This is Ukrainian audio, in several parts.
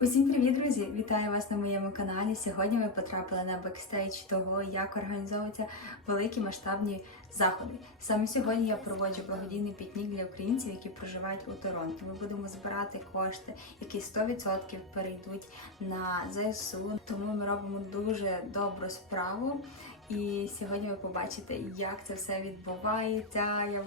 Усім привіт, друзі! Вітаю вас на моєму каналі. Сьогодні ми потрапили на бекстейдж того, як організовуються великі масштабні заходи. Саме сьогодні я проводжу благодійний пікнік для українців, які проживають у Торонто. Ми будемо збирати кошти, які 100% перейдуть на ЗСУ. Тому ми робимо дуже добру справу. І сьогодні ви побачите, як це все відбувається. Я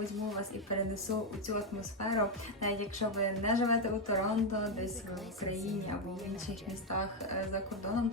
візьму вас і перенесу у цю атмосферу, навіть якщо ви не живете у Торонто, десь в Україні або в інших містах е, за кордоном,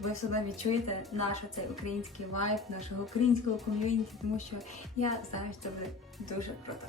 ви все одно відчуєте наш цей український вайб, нашого українського ком'юніті, тому що я знаю, що це буде дуже круто.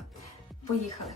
Поїхали!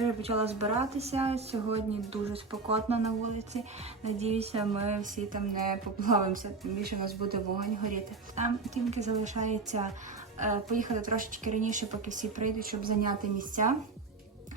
Я почала збиратися. Сьогодні дуже спекотно на вулиці. Надіюся, ми всі там не поплавимося, тим більше у нас буде вогонь горіти. Там тільки залишається е, поїхати трошечки раніше, поки всі прийдуть, щоб зайняти місця.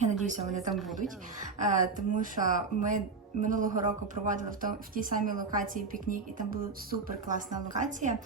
Я надіюся, вони там будуть, Е, тому що ми минулого року проводила в, то- в тій самій локації пікнік, і там була супер класна локація.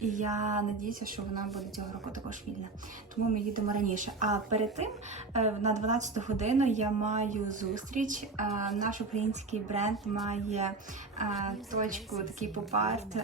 І я надіюся, що вона буде цього року також вільна. Тому ми їдемо раніше. А перед тим е, на 12 годину я маю зустріч. Е, Наш український бренд має е, точку, такий поп-арт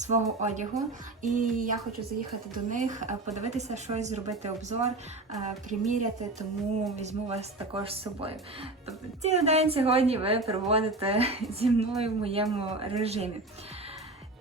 свого одягу. І я хочу заїхати до них, е, подивитися щось, зробити обзор, е, приміряти, тому візьму вас також з собою. Тобто цілий день сьогодні ви проводите зі мною в моєму режимі.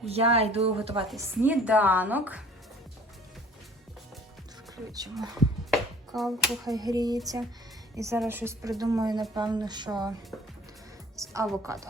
Я йду готувати сніданок. Включимо кавку, хай гріється. І зараз щось придумаю, напевно, що з авокадо.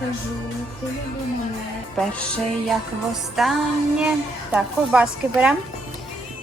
кажу, ти люби мене. Перше, як востаннє. Так, ковбаски беремо.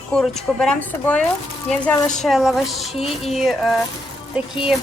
Курочку беремо з собою. Я взяла ще лаваші і е, такі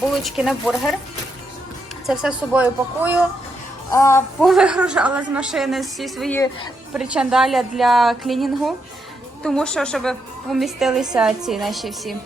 булочки на бургер. Це все з собою пакую. А, повигружала з машини всі свої причандаля для клінінгу, тому що щоб помістилися ці наші всі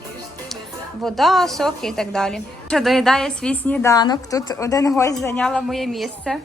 вода, соки і так далі. Що доїдає свій сніданок. Тут один гость зайняла моє місце.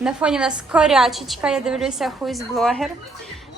На фоні у нас корячечка, я дивлюся, хуйсь блогер.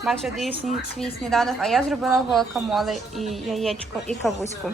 Майже дає свій, сніданок, а я зробила гуакамоле і яєчко, і кавуську.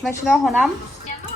Смачного нам.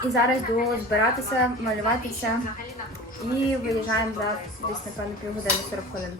І зараз йду збиратися, малюватися. І виїжджаємо за десь, напевно, півгодини 40 хвилин.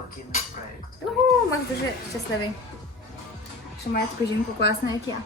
Угу, Макс дуже щасливий. Що має таку жінку класну, як я.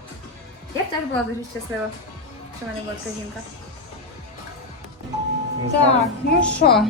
Я б теж була дуже щаслива, що в мене була ця жінка. Так, ну що,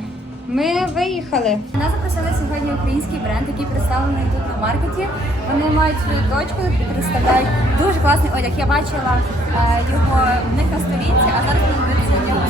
ми виїхали. Нас запросили сьогодні український бренд, який представлений тут на маркеті. Вони мають свою точку і представляють дуже класний одяг. Я бачила е, його в них на сторінці, а зараз ми дивимося на нього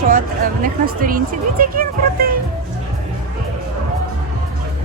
цей е, в них на сторінці. Дивіться, який він крутий.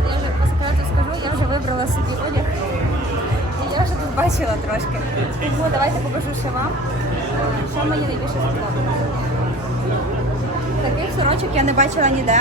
Я вже по секрету скажу, я вже вибрала собі одяг. І я вже тут бачила трошки. Тому давайте покажу ще вам, що мені найбільше сподобалося. Таких сорочок я не бачила ніде.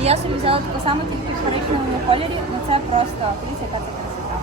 І я собі взяла таку саму тільки в коричневому кольорі. Ну це просто дивіться, яка це красота.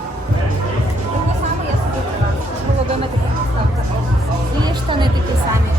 Таку саму я собі. З голубими такими. І штани такі самі.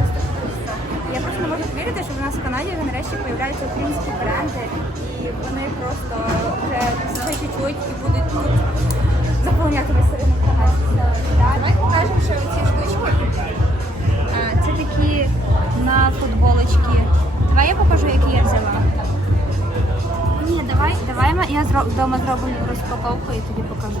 Вдома зроблю розпаковку і тобі покажу.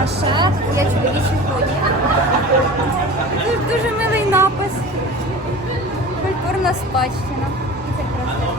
А ще тут є чоловічі худі. Тут дуже милий напис. Культурна спадщина. І це красиво.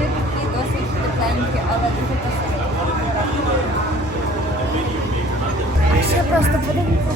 Є такі досить тепленькі, але дуже красиві. Ще просто подивіться.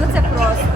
Ну це просто.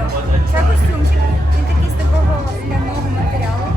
Ще костюмчик. Він такий з такого ляного матеріалу.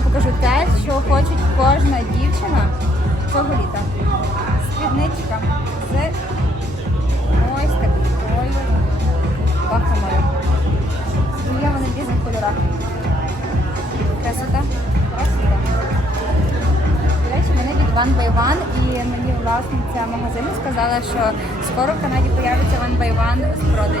Сказала, що скоро в Канаді появиться One by One з круто.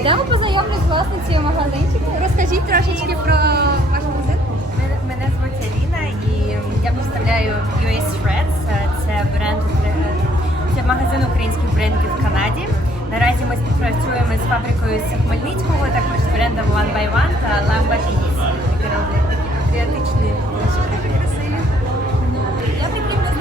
Йдемо познайомлюсь з власницею магазинчику. Розкажіть трошечки про ваш магазин. Мене, звуть Аліна і я представляю US Threads. Це бренд е, це магазин українських брендів в Канаді. Наразі ми співпрацюємо з фабрикою з Хмельницького, також з брендом One by One та Lamba Peace,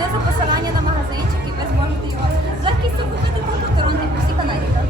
знизу посилання на магазинчик і ви зможете його з легкістю купити тут у по всій Канаді, так?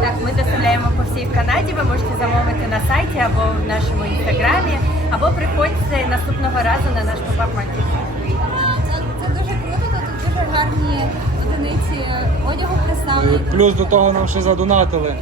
Так, ми доставляємо по всій Канаді. Ви можете замовити на сайті або в нашому інстаграмі, або приходьте наступного разу на наш попап маркет Це, дуже круто, тут дуже гарні одиниці одягу представлені. Плюс до того нам ще задонатили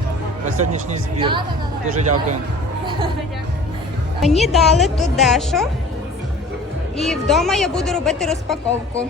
на сьогоднішній збір. Дуже дякую. Мені дали тут дещо. І вдома я буду робити розпаковку.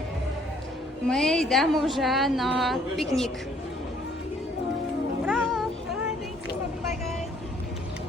Ми йдемо вже на пікнік.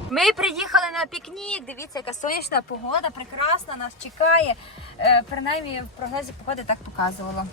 Ми приїхали на пікнік. Дивіться, яка сонячна погода, прекрасна нас чекає. Е, принаймні в прогнозі погоди так показувало.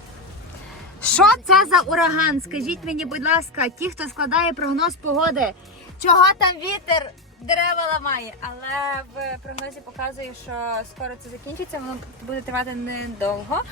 Що це за ураган? Скажіть мені, будь ласка, ті, хто складає прогноз погоди, чого там вітер дерева ламає? Але в прогнозі показує, що скоро це закінчиться, воно буде тривати недовго.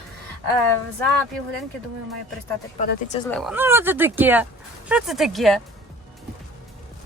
Е, За півгодинки, думаю, має перестати падати ця злива. Ну, що це таке? Що це таке?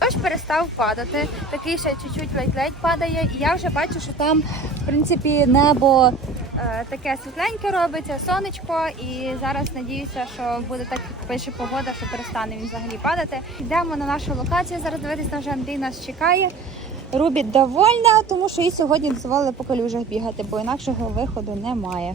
Дощ перестав падати, такий ще чуть-чуть ледь-ледь падає, і я вже бачу, що там, в принципі, небо е, таке світленьке робиться, сонечко, і зараз надіюся, що буде так пише погода, що перестане він взагалі падати. Йдемо на нашу локацію. Зараз дивитися, вже Андрій нас чекає. Рубі довольна, тому що їй сьогодні дозволили по калюжах бігати, бо інакшого виходу немає.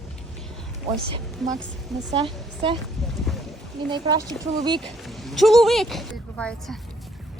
Ось Макс несе все. Мій найкращий чоловік. Чоловік! Відбувається.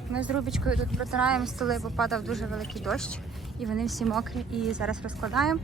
Ми з Рубічкою тут протираємо столи, бо падав дуже великий дощ, і вони всі мокрі. І зараз розкладаємо.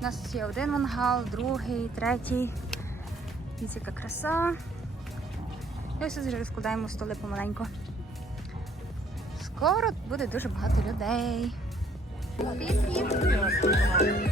У нас тут є один мангал, другий, третій. Дивіться, яка краса. І ось вже розкладаємо столи помаленьку. Скоро буде дуже багато людей.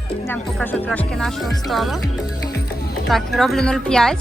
Йдемо покажу трошки нашого столу. Так, роблю 0,5.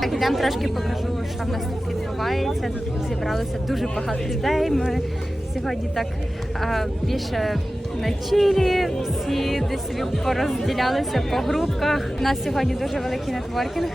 Так, йдемо трошки покажу, що в нас тут відбувається. Тут зібралося дуже багато людей. Ми сьогодні так а, більше на чилі, всі десь порозділялися по групках. У нас сьогодні дуже великий нетворкінг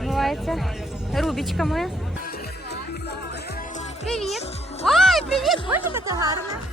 відбувається. Рубічка моя. Привіт! Ой, привіт! Боже, ти гарна!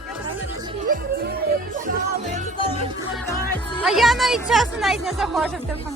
А я навіть часу навіть не заходжу в телефон.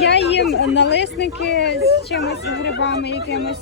Я їм налисники з чимось грибами, якимось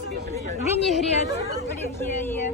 вінігрет, є.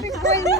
Прикольно.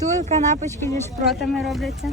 Тут канапочки зі шпротами робляться.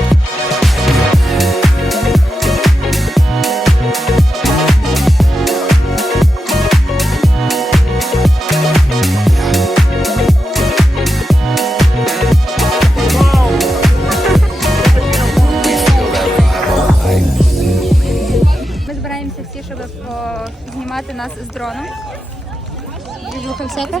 Всяка?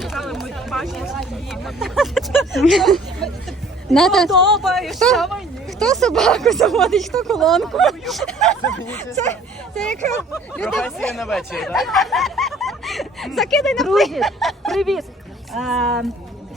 Ната, хто, хто собаку заводить, хто колонку? Це, це як люди Професія на вечір, так? закидай на Друзі, привіт! Е,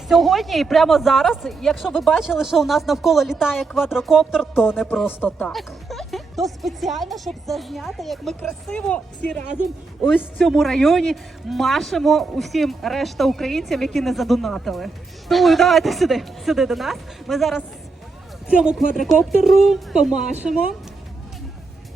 сьогодні і прямо зараз, якщо ви бачили, що у нас навколо літає квадрокоптер, то не просто так. То спеціально, щоб зазняти, як ми красиво всі разом ось в цьому районі машемо усім решта українцям, які не задонатили. Тому давайте сюди, сюди до нас. Ми зараз цьому квадрокоптеру помашемо.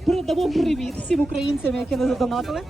Передамо привіт всім українцям, які не задонатили.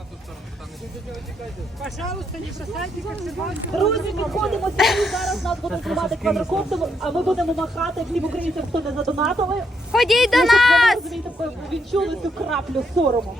Друзі, підходимо сюди. Зараз нас буде знімати квадрокоптер, а ми будемо махати всім українцям, хто не задонатили. Ходіть до нас! розумієте, відчули цю краплю сорому.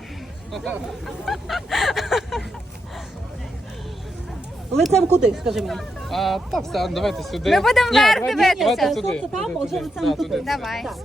Лицем куди, скажи мені? А, та все, давайте сюди. Ми будемо Ні, вверх давайте- дивитися. Давайте Сонце там, отже, лицем туди. Давай. Так.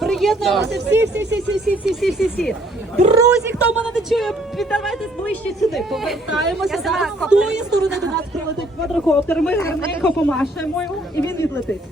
Приєднуємося всі, всі, всі, всі, всі, всі, всі, всі, всі. Друзі, хто мене не чує, піддавайтесь ближче сюди. Повертаємося. Зараз з тої сторони до нас прилетить квадрокоптер. Ми гарненько помашемо його, і він відлетить.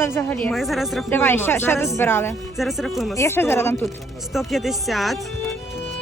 Ми зібрали взагалі. Ми зараз рахуємо. Давай, що, що зараз, дозбирали? Зараз рахуємо. Я ще 100, зараз дам тут. 150,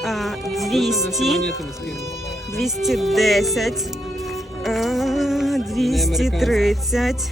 а, 200, 210, а, 230,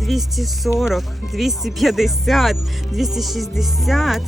240, 250, 260,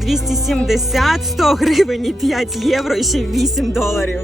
270, 100 гривень і 5 євро і ще 8 доларів.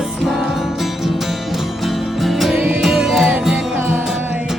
Весна. Прийде нехай.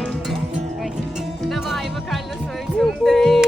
Давай вокально свою сюди.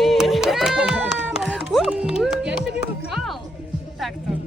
Я собі вокал. Так то.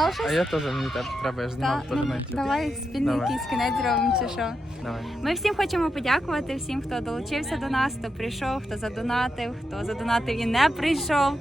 Знімав щось? А я теж мені так треба, я ж знімав Та, теж ну, давай спільний Давай. якийсь кінець зробимо чи що. Давай. Ми всім хочемо подякувати всім, хто долучився до нас, хто прийшов, хто задонатив, хто задонатив і не прийшов.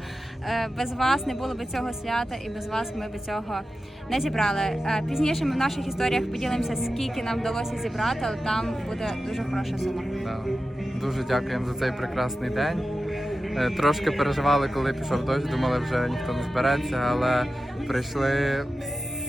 Е, Без вас не було б цього свята, і без вас ми б цього не зібрали. Е, Пізніше ми в наших історіях поділимося, скільки нам вдалося зібрати, але там буде дуже хороша сума. Да. Дуже дякуємо за цей прекрасний день. Е, Трошки переживали, коли пішов дощ, думали, вже ніхто не збереться, але прийшли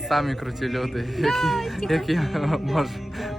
самі круті люди, які, які мож,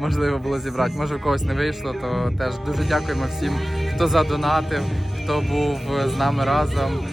можливо було зібрати. Може, в когось не вийшло, то теж дуже дякуємо всім, хто задонатив, хто був з нами разом.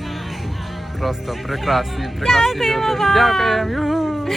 Просто прекрасні, прекрасні Дякуємо люди. вам! Дякуємо! Юху!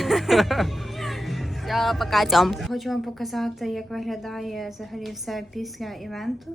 Все, пока, Тьом. Хочу вам показати, як виглядає взагалі все після івенту.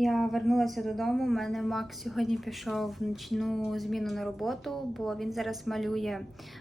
Я вернулася додому. У мене Макс сьогодні пішов в нічну зміну на роботу, бо він зараз малює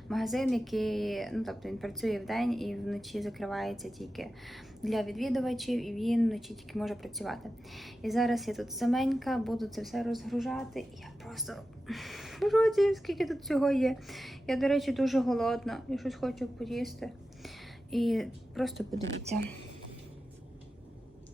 магазин, який ну тобто він працює вдень і вночі закривається тільки для відвідувачів, і він вночі тільки може працювати. І зараз я тут саменька, буду це все розгружати. І я просто в скільки тут всього є. Я, до речі, дуже голодна. Я щось хочу поїсти. І просто подивіться.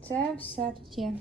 Це все тут є.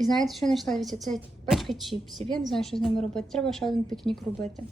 І знаєте, що знайшла? Дивіться, це пачка чіпсів. Я не знаю, що з ними робити. Треба ще один пікнік робити.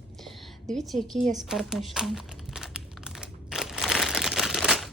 Дивіться, який я скарб знайшла.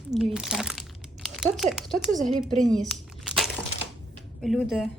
Дивіться. Хто це, хто це взагалі приніс? Люди.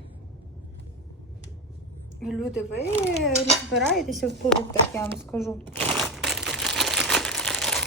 Люди, ви розбираєтеся в продуктах, я вам скажу.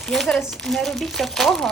Я зараз не робіть такого,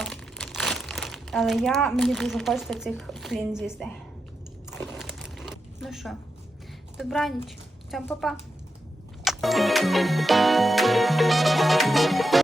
але я мені дуже хочеться цих флін з'їсти. Ну що, добраніч. Всім па-па.